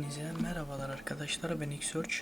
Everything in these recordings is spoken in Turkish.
Hepinize merhabalar arkadaşlar ben Xsearch.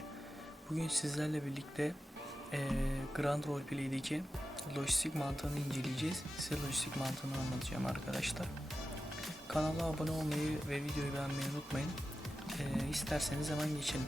Bugün sizlerle birlikte eee Grand Roleplay'deki lojistik mantığını inceleyeceğiz. Size lojistik mantığını anlatacağım arkadaşlar. Kanala abone olmayı ve videoyu beğenmeyi unutmayın. Eee isterseniz hemen geçelim.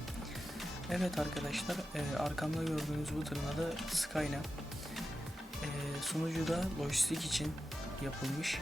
Evet arkadaşlar eee, arkamda gördüğünüz bu tırın adı Skyline. Eee sunucuda lojistik için yapılmış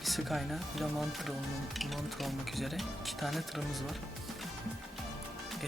bir Skyline bir de Mantra olmak üzere iki tane tırımız var. Ee,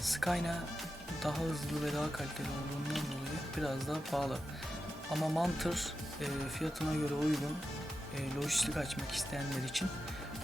Skyline daha hızlı ve daha kaliteli olduğundan dolayı biraz daha pahalı. Ama Mantar e, fiyatına göre uygun e, lojistik açmak isteyenler için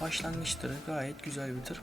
başlangıç tırı gayet güzel bir tır.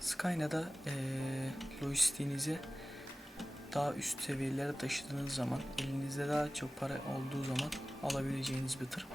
Skyline'da e, lojistiğinizi daha üst seviyelere taşıdığınız zaman elinizde daha çok para olduğu zaman alabileceğiniz bir tır.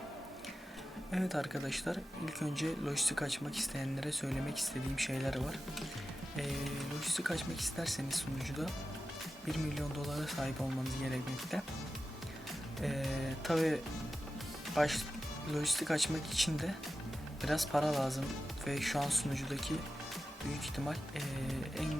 Evet arkadaşlar ilk önce lojistik açmak isteyenlere söylemek istediğim şeyler var. Lojistik açmak isterseniz sunucuda 1 milyon dolara sahip olmanız gerekmekte. Ee, Tabi baş lojistik açmak için de biraz para lazım ve şu an sunucudaki büyük ihtimal ee, en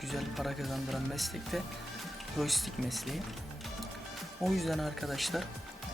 güzel para kazandıran meslek de lojistik mesleği. O yüzden arkadaşlar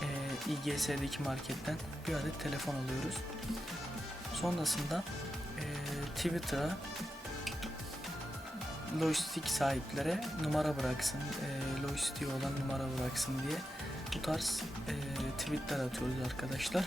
e, İGS'deki marketten bir adet telefon alıyoruz. Sonrasında e, Twitter'a lojistik sahiplere numara bıraksın, e, lojistiği olan numara bıraksın diye bu tarz e, tweetler atıyoruz arkadaşlar.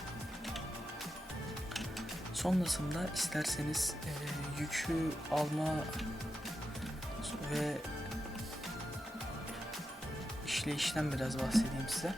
Sonrasında isterseniz e, yükü alma ve işleyişten biraz bahsedeyim size.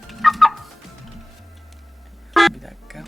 Bir dakika.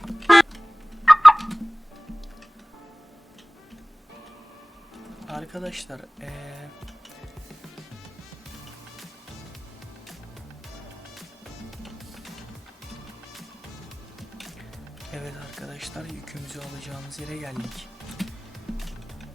Arkadaşlar eee Evet arkadaşlar yükümüzü alacağımız yere geldik.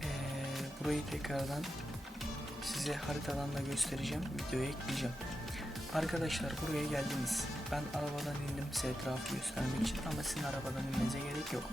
Eee, burayı tekrardan size haritadan da göstereceğim. Videoya ekleyeceğim. Arkadaşlar buraya geldiniz. Ben arabadan indim size etrafı göstermek için ama sizin arabadan inmenize gerek yok.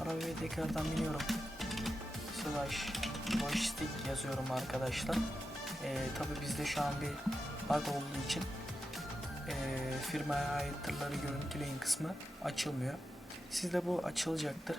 Arabaya tekrardan biniyorum. Slash lojistik yazıyorum arkadaşlar. Ee, Tabi bizde şu an bir bug olduğu için ee, firmaya ait görüntüleyin kısmı açılmıyor. Sizde bu açılacaktır.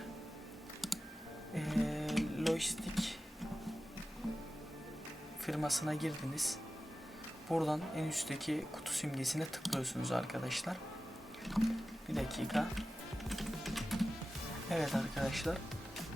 Ee, lojistik firmasına girdiniz. Buradan en üstteki kutu simgesine tıklıyorsunuz arkadaşlar. Bir dakika. Evet arkadaşlar.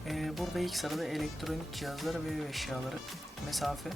Ee, burada ilk sırada elektronik cihazları ve eşyaları. Mesafe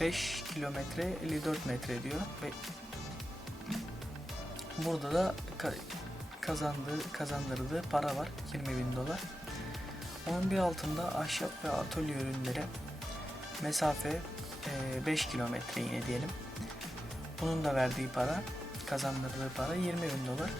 5 kilometre 54 metre diyor. Ve burada da ka- kazandığı kazandırdığı para var 20 bin dolar. Onun bir altında ahşap ve atölye ürünleri mesafe e, 5 kilometre yine diyelim. Bunun da verdiği para, kazandırdığı para 20 bin dolar.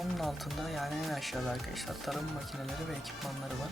Onun altında yani en aşağıda arkadaşlar tarım makineleri ve ekipmanları var.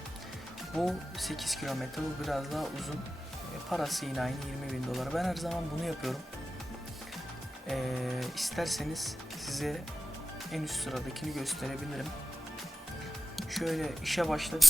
Bu 8 kilometre, bu biraz daha uzun. E, parası yine aynı 20 bin dolar. Ben her zaman bunu yapıyorum. E, isterseniz size en üst sıradakini gösterebilirim. Şöyle işe başladık.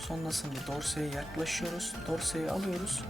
Sonrasında Dorsey'e yaklaşıyoruz. Dorsey'i alıyoruz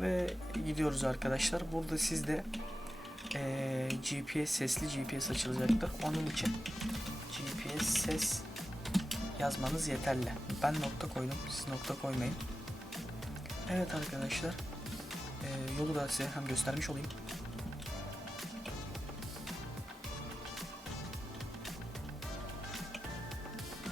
ve gidiyoruz arkadaşlar. Burada sizde eee, GPS sesli GPS açılacaktır. Onun için GPS ses yazmanız yeterli. Ben nokta koydum. Siz nokta koymayın. Evet arkadaşlar. eee, yolu da size hem göstermiş olayım.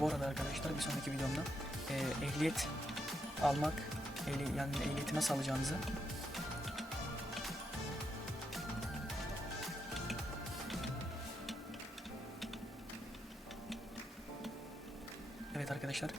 Bu arada arkadaşlar bir sonraki videomda e, ehliyet almak, ehli, yani ehliyeti nasıl alacağınızı Evet arkadaşlar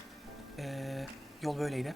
e, yol böyleydi.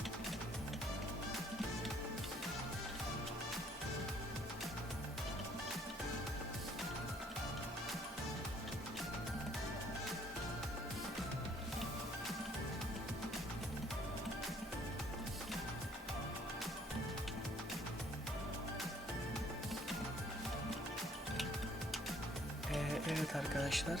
Evet arkadaşlar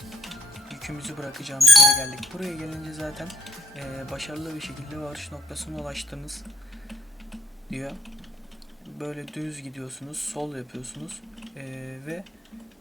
yükümüzü bırakacağımız yere geldik. Buraya gelince zaten e, başarılı bir şekilde varış noktasına ulaştınız diyor. Böyle düz gidiyorsunuz, sol yapıyorsunuz e, ve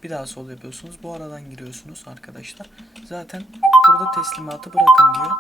bir daha sol yapıyorsunuz. Bu aradan giriyorsunuz arkadaşlar. Zaten burada teslimatı bırakın diyor.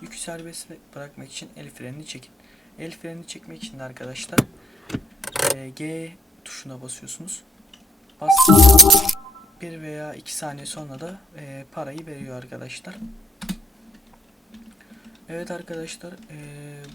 Yükü serbest bırakmak için el frenini çekin. El frenini çekmek için de arkadaşlar e, G tuşuna basıyorsunuz. Bastığınız bir veya iki saniye sonra da e, parayı veriyor arkadaşlar. Evet arkadaşlar e,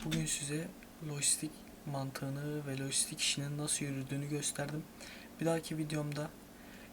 bugün size lojistik mantığını ve lojistik işinin nasıl yürüdüğünü gösterdim. Bir dahaki videomda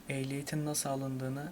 ehliyetin nasıl alındığını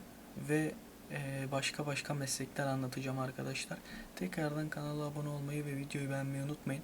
ve e, başka başka meslekler anlatacağım arkadaşlar. Tekrardan kanala abone olmayı ve videoyu beğenmeyi unutmayın.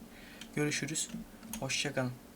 Görüşürüz. Hoşçakalın.